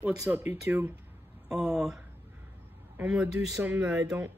What's up YouTube? Uh I'm gonna do something that I don't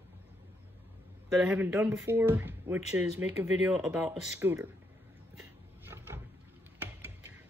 that I haven't done before, which is make a video about a scooter.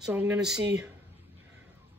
So I'm gonna see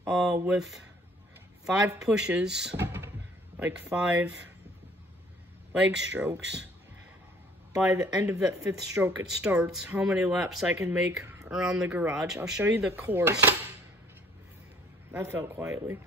uh with five pushes, like five leg strokes. By the end of that fifth stroke it starts, how many laps I can make around the garage. I'll show you the course. That fell quietly.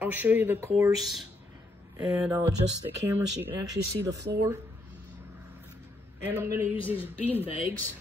I'll show you the course and I'll adjust the camera so you can actually see the floor. And I'm gonna use these bean bags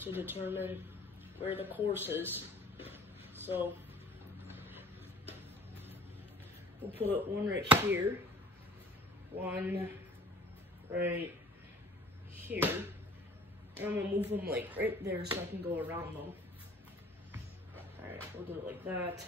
to determine where the course is. So we'll put one right here, one right here. And I'm gonna move them like right there so I can go around them. Alright, we'll do it like that.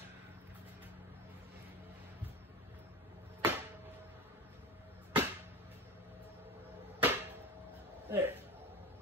There.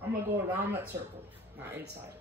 I'm gonna go around that circle, not inside.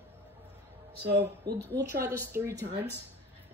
So we'll we'll try this three times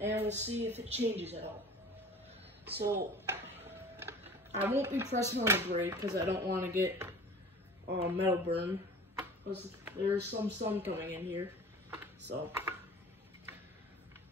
and we'll see if it changes at all. So I won't be pressing on the brake because I don't want to get uh, metal burn. There's some sun coming in here. So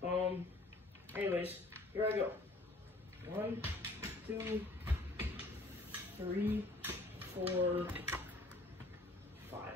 um, anyways, here I go. One, two, three, four, five.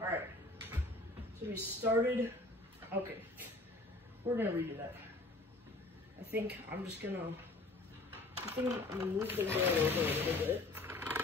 All right. So we started. Okay. We're gonna redo that. I think I'm just gonna. I think I'm gonna move the rail over a little bit.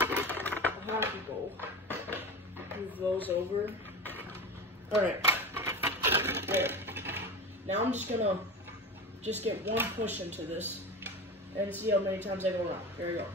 I'll have to go. Move those over. All right. There. Now I'm just gonna just get one push into this and see how many times I go around. Here we go.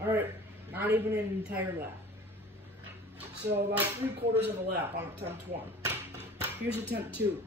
All right, not even an entire lap. So about three quarters of a lap on attempt one. Here's attempt two.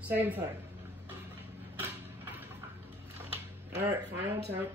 Same thing. All right, final attempt.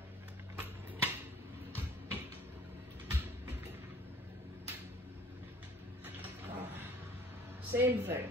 Same thing.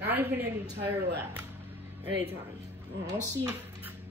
Not even an entire lap. Anytime. Well, I'll see if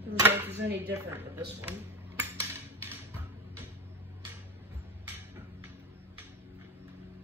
the result is any different with this one.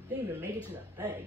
Didn't even make it to the bag.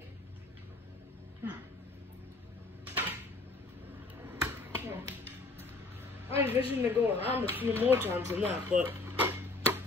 I envision to go around a few more times than that, but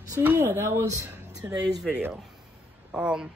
so yeah, that was today's video. Um,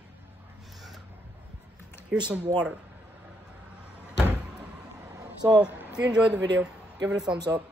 here's some water. So if you enjoyed the video, give it a thumbs up.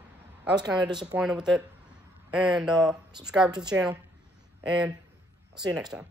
I was kind of disappointed with it, and uh, subscribe to the channel, and I'll see you next time.